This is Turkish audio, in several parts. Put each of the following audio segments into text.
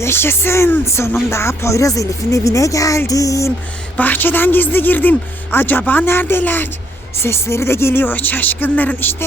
Yaşasın. Sonunda Poyraz Elif'in evine geldim. Bahçeden gizli girdim. Acaba neredeler? Sesleri de geliyor şaşkınların. İşte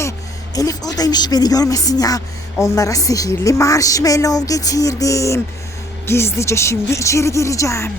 Elif oradaymış beni görmesin ya. Onlara sihirli marshmallow getirdim. Gizlice şimdi içeri gireceğim.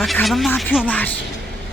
Bakalım ne yapıyorlar.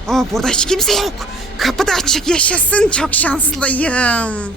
Aa, burada hiç kimse yok. Kapı da açık yaşasın. Çok şanslıyım.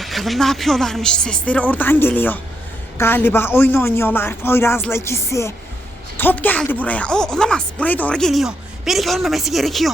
Bakalım ne yapıyorlarmış. Sesleri oradan geliyor. Galiba oyun oynuyorlar Poyraz'la ikisi. Top geldi buraya. O olamaz. Buraya doğru geliyor. Beni görmemesi gerekiyor.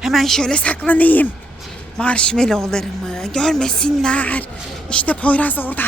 Hemen şöyle saklanayım. Marshmallowlarımı görmesinler. İşte Poyraz orada.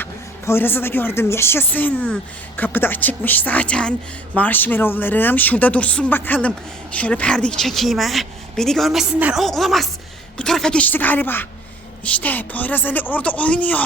Poyraz'ı da gördüm. Yaşasın. Kapı da açıkmış zaten. Marshmallowlarım şurada dursun bakalım. Şöyle perdeyi çekeyim ha. Beni görmesinler. O olamaz. Bu tarafa geçti galiba. İşte Poyraz Ali orada oynuyor.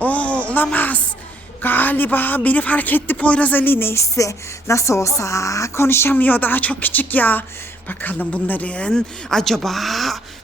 Oo olamaz. Galiba beni fark etti Poyraz Ali neyse. Nasıl olsa konuşamıyor daha çok küçük ya. Bakalım bunların acaba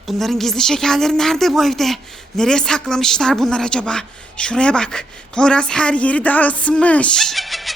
bunların gizli şekerleri nerede bu evde? Nereye saklamışlar bunlar acaba? Şuraya bak. Poyraz her yeri dağıtmış.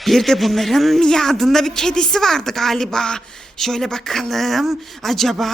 Bir de bunların Mia adında bir kedisi vardı galiba. Şöyle bakalım. Acaba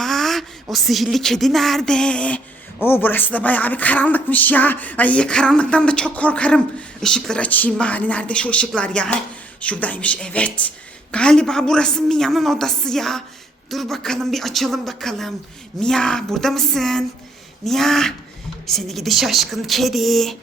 o sihirli kedi nerede? Oo burası da bayağı bir karanlıkmış ya. Ay karanlıktan da çok korkarım. Işıkları açayım bari. Nerede şu ışıklar ya? Şuradaymış evet. Galiba burası Mia'nın odası ya. Dur bakalım bir açalım bakalım. Mia burada mısın? Mia seni gidi şaşkın kedi.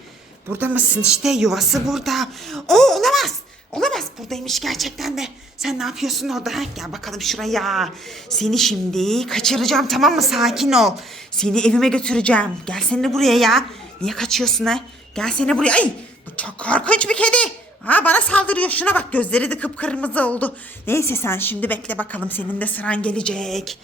Burada mısın işte yuvası burada. Oo olamaz. Olamaz buradaymış gerçekten de. Sen ne yapıyorsun orada? ha? Gel bakalım şuraya. Seni şimdi kaçıracağım tamam mı? Sakin ol. Seni evime götüreceğim. Gel sen de buraya ya. Niye kaçıyorsun ha? Gel seni buraya. Ay bu çok korkunç bir kedi. Ha bana saldırıyor. Şuna bak gözleri de kıpkırmızı oldu. Neyse sen şimdi bekle bakalım. Senin de sıran gelecek.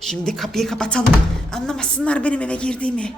Şimdi kapıyı kapatalım. Anlamasınlar benim eve girdiğimi.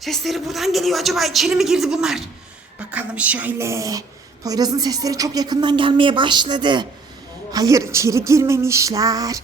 Sesleri buradan geliyor. Acaba içeri mi girdi bunlar? Bakalım şöyle. Poyraz'ın sesleri çok yakından gelmeye başladı. Hayır içeri girmemişler.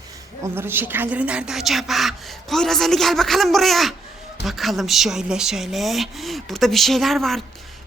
Onların şekerleri nerede acaba? Poyraz Ali gel bakalım buraya. Bakalım şöyle şöyle. Burada bir şeyler var.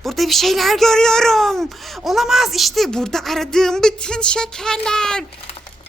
Burada bir şeyler görüyorum. Olamaz işte burada aradığım bütün şekerler.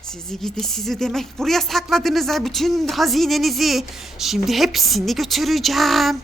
Sizi gidi sizi demek buraya sakladınız ha bütün hazinenizi. Şimdi hepsini götüreceğim.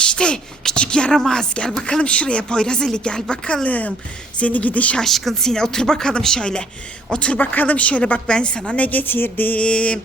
İşte küçük yaramaz gel bakalım şuraya Poyraz Ali gel bakalım. Seni gidi şaşkın seni otur bakalım şöyle. Otur bakalım şöyle bak ben sana ne getirdim.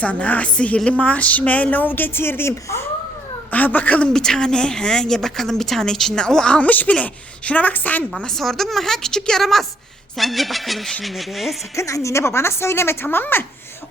Sana sihirli marshmallow getirdim. Al bakalım bir tane. He, ye bakalım bir tane içinden. O almış bile. Şuna bak sen. Bana sordun mu? Ha küçük yaramaz. Sen ye bakalım şunları. Sakın annene babana söyleme tamam mı?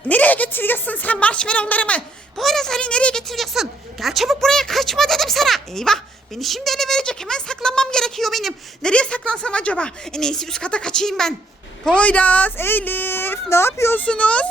Nereye getiriyorsun sen marshmallowlarımı? Poyraz Ali nereye getiriyorsun? Gel çabuk buraya kaçma dedim sana. Eyvah. Beni şimdi ele verecek. Hemen saklanmam gerekiyor benim. Nereye saklansam acaba? En iyisi üst kata kaçayım ben. Poyraz, Elif ne yapıyorsunuz?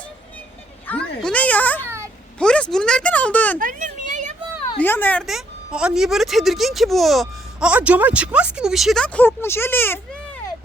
Bu ne ya? Poyraz bunu nereden aldın? Anne Mia'ya bak. Lia nerede? Aa niye böyle tedirgin ki bu? Aa cama çıkmaz ki bu bir şeyden korkmuş Elif.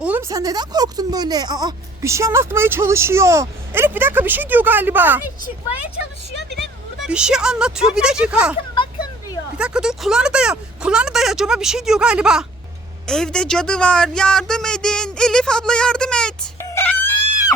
Oğlum sen neden korktun böyle? Aa bir şey anlatmaya çalışıyor. Elif bir dakika bir şey diyor galiba. Anne çıkmaya çalışıyor bir de burada Bir şey anlatıyor bir dakika. bakın bakın diyor. Bir dakika dur kulağını daya. Kulağını daya cama bir şey diyor galiba. Evde cadı var yardım edin. Elif abla yardım et.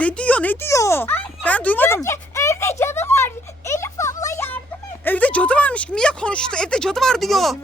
Ne diyor ne diyor? ben duymadım. Diyor ki, evde cadı var. Elif abla yardım et. Evde cadı varmış. Mia konuştu. Evde cadı var diyor.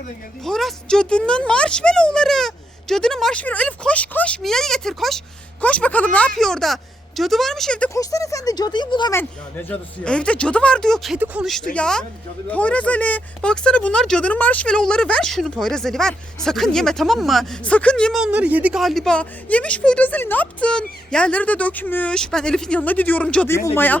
Poyraz cadının marshmallowları. Cadının marshmallow. Elif koş koş Mia'yı getir koş. Koş bakalım ne yapıyor orada. Cadı varmış evde koşsana sen de cadıyı bul hemen. Ya ne cadısı ya? Evde cadı var diyor. Kedi konuştu ya. ben cadılar Poyraz Ali. Baksana bunlar cadının marshmallowları. Ver şunu Poyraz Ali ver. Sakın yeme tamam mı? Sakın yeme onları. Yedi galiba. Yemiş Poyraz Ali ne yaptın? Yerleri de dökmüş. Ben Elif'in yanına gidiyorum cadıyı Ben bulmaya.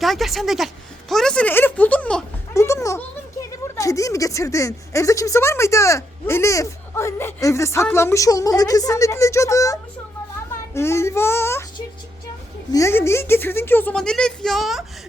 Gel gel sen de gel. Poyraz Ali Elif buldun mu? Buldun mu? Buldum kedi burada. Kediyi mi getirdin? Evde kimse var mıydı? Elif. Anne. Evde saklanmış olmalı Evet, kesinlikle anne, cadı. saklanmış olmalı ama anne. Eyvah. Dışarı çıkacağım kedi. Niye, niye getirdin ki o zaman Elif ya?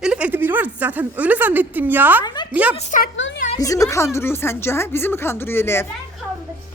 Elif evde biri var zaten öyle zannettim ya. Mia bizi mi kandırıyor sence? ha? Bizi mi kandırıyor Elif?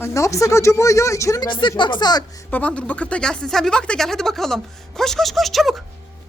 Ay ne yapsak acaba ya? İçeri mi gitsek baksak? Baban dur bakıp da gelsin. Sen bir bak da gel hadi bakalım. Koş koş koş çabuk.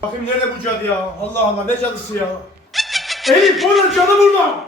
Bakayım nerede bu cadı ya? Allah Allah ne cadısı ya? Elif burada cadı burada.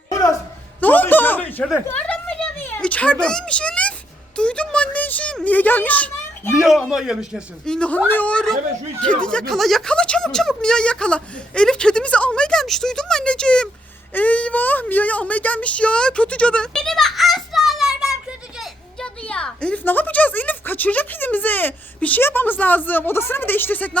Poyraz. Ne cadı oldu? içeride içeride. Gördün mü cadıyı? İçerideymiş Elif. Duydun mu anneciğim? Niye gelmiş? Mia ama gelmiş kesin. İnanmıyorum. Hemen şu işe Kedi bakalım. yakala yakala çabuk çabuk Mia'yı yakala. Elif kedimizi almaya gelmiş duydun mu anneciğim? Eyvah Mia'yı almaya gelmiş ya kötü cadı. Beni ben asla vermem kötü ca- cadıya. Elif ne yapacağız Elif kaçıracak kedimizi. Bir şey yapmamız lazım. Odasını mı değiştirsek ne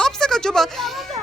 yapsak acaba?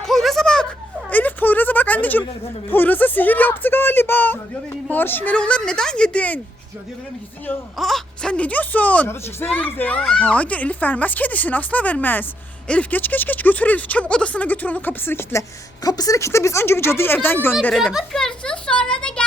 Poyraz'a bak. Elif Poyraz'a bak anneciğim. hemen. Poyraz'a sihir yaptı galiba. Cadıya vereyim ya. Marshmallow'ları neden yedin? Şu cadıya verelim gitsin ya. Aa sen ne diyorsun? Cadı çıksın evimize ya. Hayır Elif vermez kedisini asla vermez. Elif geç geç geç götür Elif çabuk odasına götür onun kapısını kilitle. Kapısını kilitle biz önce bir cadıyı evden gönderelim. Cadı kırsın sonra da gelsin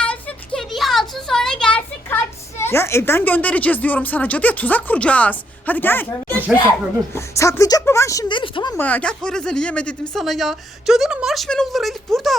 kediyi alsın sonra gelsin kaçsın. Ya evden göndereceğiz diyorum sana cadıya tuzak kuracağız. Hadi gel. Sen şey saklıyorum dur. Saklayacak baban şimdi Elif tamam mı? Gel Poyraz Ali yeme dedim sana ya. Cadının marshmallowları Elif burada.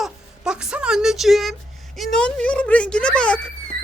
Baksana anneciğim. İnanmıyorum rengine bak.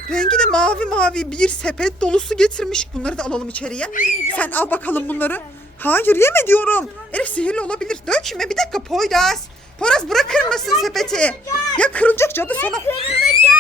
Rengi de mavi mavi bir sepet dolusu getirmiş. Bunları da alalım içeriye. Sen al bakalım bunları. Hayır yeme diyorum. Elif sihirli olabilir. Dökme bir dakika Poyraz. Poyraz bırakır mısın sepeti? Ya kırılacak cadı sana. Kırılacak.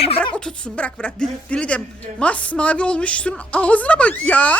Tamam bırak o tutsun bırak bırak. Dili, dili de masmavi olmuşsun. Ağzına bak ya.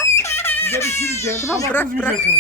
Size bir şey diyeceğim. Tamam, Ama bırak, kızmayacaksınız.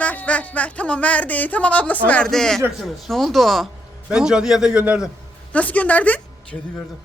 Ver ver ver. Tamam verdi. Tamam ablası Ama verdi. kızmayacaksınız. Ne oldu? Ben Ne- cadıyı evde gönderdim. Nasıl gönderdin? Kedi verdim.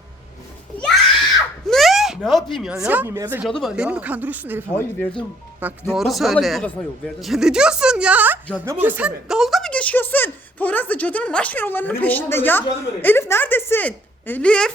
Ne? Ne yapayım ya? Ne Ya, yapayım? Evde cadı var ya. Beni mi kandırıyorsun Elif? Hayır verdim. Bak doğru bak, vallahi söyle. odasına yok, verdim. Ya ne diyorsun ya? Cadı mı Ya sen be? dalga mı geçiyorsun? Poyraz da cadının marshmallowlarının Benim peşinde ya. öyle, cadı böyle. Elif neredesin? Elif.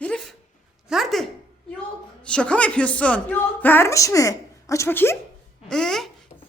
Elif. Nerede? Yok. Şaka mı yapıyorsun? Yok. Vermiş mi? Aç bakayım. Ee,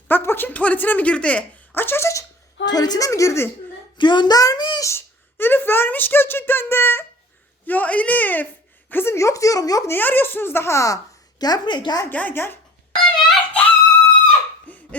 bak bakayım tuvaletine mi girdi? Aç aç aç. Hayır, tuvaletine mi girdi? içinde. Göndermiş. Elif vermiş gerçekten de. Ya Elif. Kızım yok diyorum yok. Neyi arıyorsunuz daha? Gel buraya gel gel gel.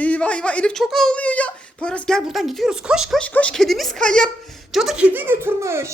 Eyvah eyvah Elif çok ağlıyor ya. Poyraz gel buradan gidiyoruz. Koş koş koş. Kedimiz kayıp. Cadı kediyi götürmüş.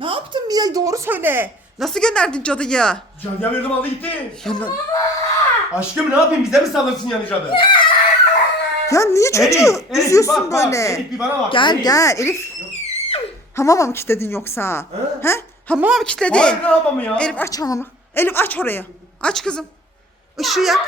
Ne yaptın Mia? Doğru söyle. Nasıl gönderdin cadıyı? Cadıya verdim aldı gitti. Ya, na- Aşkım ne yapayım? Bize mi saldırsın yani cadı? ya niye çocuğu üzüyorsun bak, bak. böyle? Elif, bir bana bak, Gel Elif. gel Elif. Hamama mı kilitledin yoksa? He? He? Hamama mı kilitledin? Hayır ne ya? Elif aç hamamı. Elif aç orayı. Aç kızım. Işığı yak.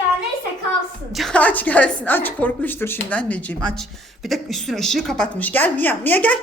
Ya neyse kalsın. Aç gelsin aç korkmuştur şimdi anneciğim aç. Bir de üstüne ışığı kapatmış. Gel Mia Mia gel.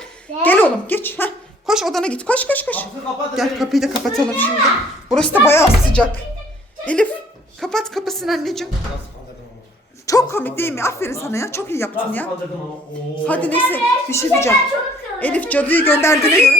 Gel oğlum geç. Heh. Koş odana git koş koş koş. Kapıyı kapat, Gel Elif. kapıyı da kapatalım şimdi. Burası da bayağı sıcak. Elif kapat kapısını anneciğim. Nasıl? Çok komik değil mi? Aferin sana ya. Çok iyi yaptın Nasıl ya. Oo. Hadi neyse bir şey diyeceğim. çok. Elif cadıyı gönderdiğine göre.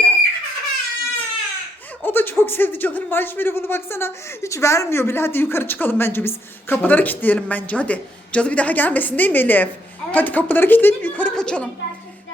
Çok sevdi cadının marshmallow'unu baksana. Hiç vermiyor bile. Hadi yukarı çıkalım bence biz. Kapıları kilitleyelim bence hadi. Cadı bir daha gelmesin değil mi Elif? Hadi kapıları kilitleyelim yukarı kaçalım.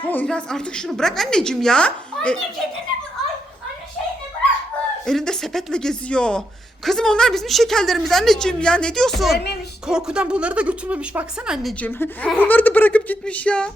Poyraz artık şunu bırak anneciğim ya. E, Anne kedi ne bu? Ay anne şey ne bırakmış? elinde sepetle geziyor. Kızım onlar bizim şekerlerimiz anneciğim ya ne diyorsun? Vermemiş. Korkudan bunları da götürmemiş baksana anneciğim. Bunları da bırakıp gitmiş ya.